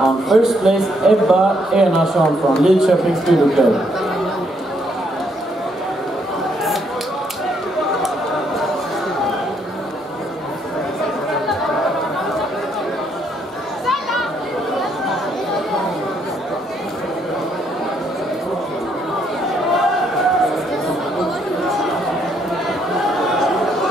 On first place, Ebba Enarsson from Lidköping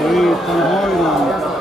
Ui, tá enrolando.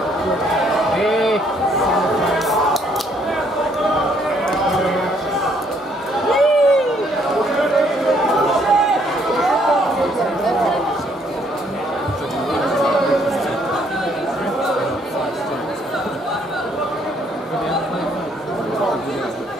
Studio Club.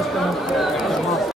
Utan höjden. Ja,